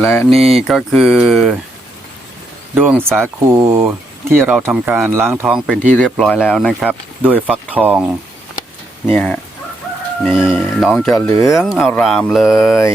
และนี่ก็คือด้วงสาคูที่เราทำการล้างท้องเป็นที่เรียบร้อยแล้วนะครับ ด้วยฟักทอง เนี่ยฮะนี่น้องจะเหลืองอารามเลย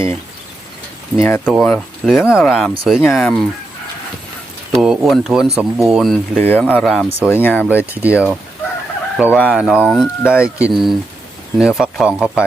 เนี่ยตัวเหลืองอารามสวยงาม ตัวอ้วนท้วนสมบูรณ์ เหลืองอารามสวยงามเลยทีเดียว เพราะว่าน้องได้กินเนื้อฟักทองเข้าไป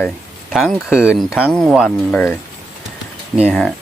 ทั้งคืนทั้งวันเลย นี่ฮะ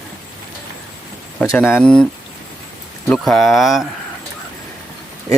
ราะฉะนั้นลูกค้า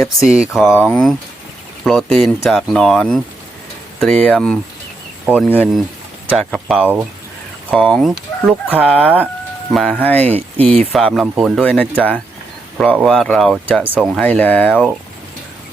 FC ของโปรตีนจากหนอน เตรียมโอนเงินจากกระเป๋า ของลูกค้ามาให้ e ฟาร์มลำพูนด้วยนะจ๊ะ เพราะว่าเราจะส่งให้แล้ว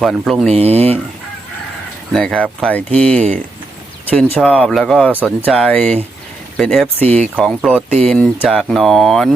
วันพรุ่งนี้นะครับ ใครที่ชื่นชอบแล้วก็สนใจเป็น FC ของโปรตีนจากหนอน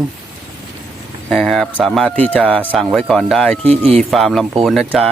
นะครับ สามารถที่จะสั่งไว้ก่อนได้ที่ e ฟาร์มลำพูนนะจ๊ะ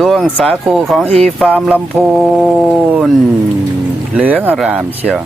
ด้วงสาคูของ e ฟาร์มลำพูนเหลืองอารามเชียว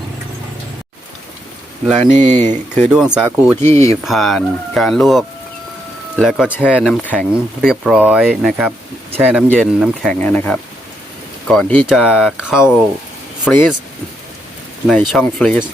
และนี่คือด้วงสาคูที่ผ่านการลวก แล้วก็แช่น้ำแข็งเรียบร้อยนะครับ แช่น้ำเย็นน้ำแข็งนะครับ ก่อนที่จะเข้าฟรีซในช่องฟรีซ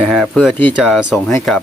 นะฮะเพื่อที่จะส่งให้กับ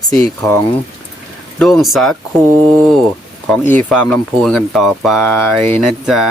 FC ของด้วงสาคูของ e ฟาร์มลำพูนกันต่อไปนะจ๊ะ